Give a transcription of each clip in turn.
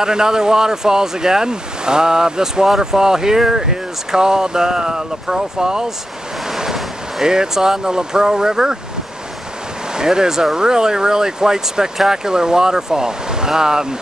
At another waterfalls again. Uh, this waterfall here is called uh, Lepreau Falls. It's on the Lepreau River. It is a really, really quite spectacular waterfall. Um,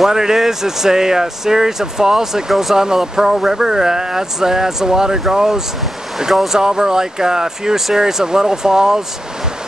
what it is, it's a, a, series of falls that goes on the Lepreau River. Uh, as, the, as the water goes, it goes over like a few series of little falls,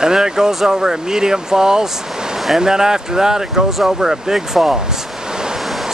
and then it goes over a medium falls, and then after that it goes over a big falls.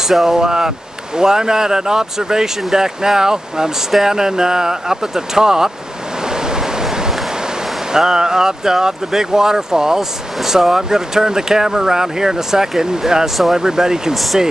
So uh, well, I'm at an observation deck now. I'm standing uh, up at the top uh, of, the, of the big waterfalls. So I'm going to turn the camera around here in a second uh, so everybody can see.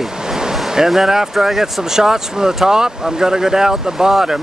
And then after I get some shots from the top, I'm going to go down at the bottom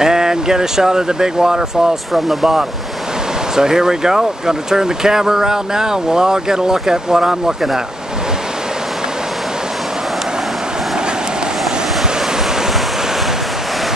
and get a shot of the big waterfalls from the bottom. So here we go. Going to turn the camera around now and we'll all get a look at what I'm looking at.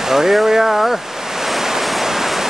So here we are.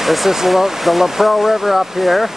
This is the Lepreau River up here.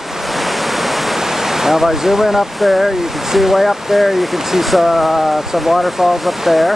Now if I zoom in up there, you can see way up there, you can see some, uh, some waterfalls up there.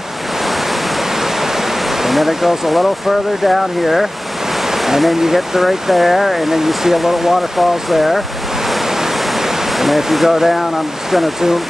And then it goes a little further down here. And then you get to right there, and then you see a little waterfalls there. And if you go down, I'm just going to zoom.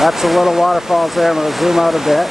That's a little waterfalls there. I'm going to zoom out a bit.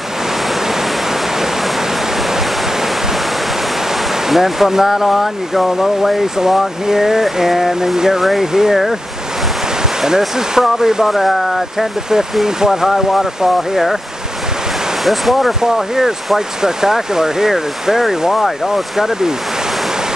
And then from that on, you go a little ways along here, and then you get right here. And this is probably about a 10 to 15 foot high waterfall here. This waterfall here is quite spectacular here. It's very wide. Oh, it's got to be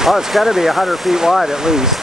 Oh, it's got to be 100 feet wide at least.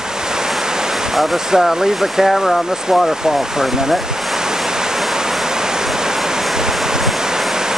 I'll just uh, leave the camera on this waterfall for a minute.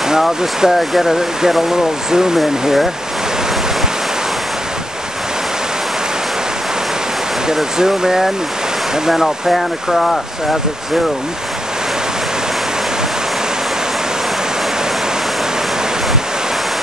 And I'll just uh, get a get a little zoom in here. I'll get a zoom in and then I'll pan across as it zooms.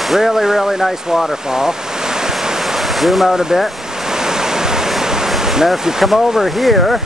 Really, really nice waterfall. Zoom out a bit. Now if you come over here,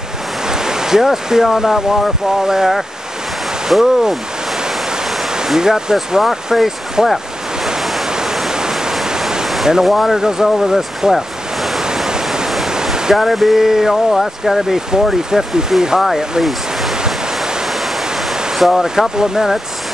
just beyond that waterfall there, boom, you got this rock face cliff. And the water goes over this cliff. It's gotta be, oh, that's gotta be 40, 50 feet high at least. So in a couple of minutes,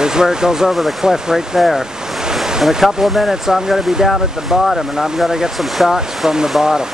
is where it goes over the cliff right there. In a couple of minutes I'm going to be down at the bottom and I'm going to get some shots from the bottom.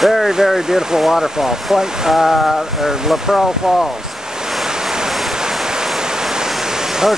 Very, very beautiful waterfall. Point, uh, or Lepreau Falls.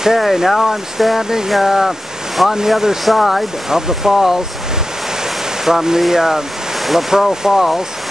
Okay, now I'm standing uh, on the other side of the falls from the uh, Lepreau Falls.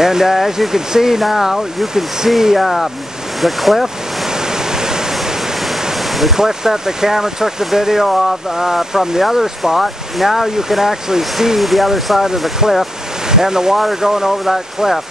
And uh, as you can see now, you can see um, the cliff. The cliff that the camera took the video of uh, from the other spot. Now you can actually see the other side of the cliff and the water going over that cliff.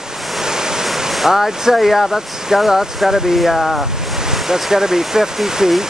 I'd say, yeah, that's got that's got to be uh, that's got to be 50 feet,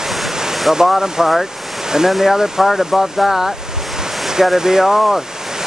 the bottom part, and then the other part above that, it's got to be oh,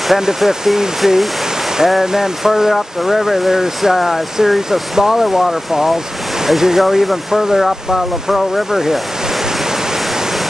10 to 15 feet. And then further up the river, there's a series of smaller waterfalls as you go even further up uh, Lepreau River here.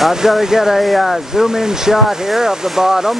I'm going to get a uh, zoom in shot here of the bottom.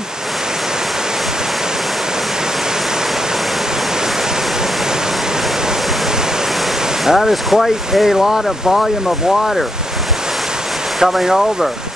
That is quite a lot of volume of water coming over.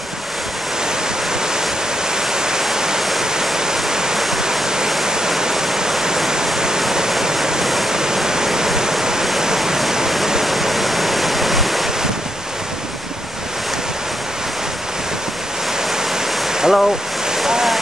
Hello. Hi.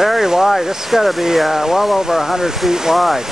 Very wide. This has got to be uh, well over 100 feet wide.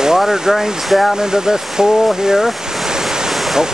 The water drains down into this pool here. Oh.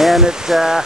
And it uh,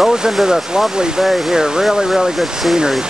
goes into this lovely bay here. Really, really good scenery.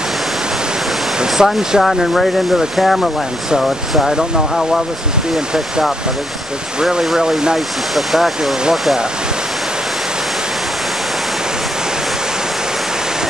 The sun's shining right into the camera lens, so it's I don't know how well this is being picked up, but it's, it's really, really nice and spectacular to look at.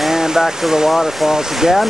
Then back to the waterfalls again.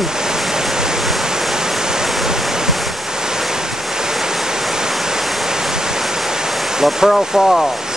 La Pearl Falls.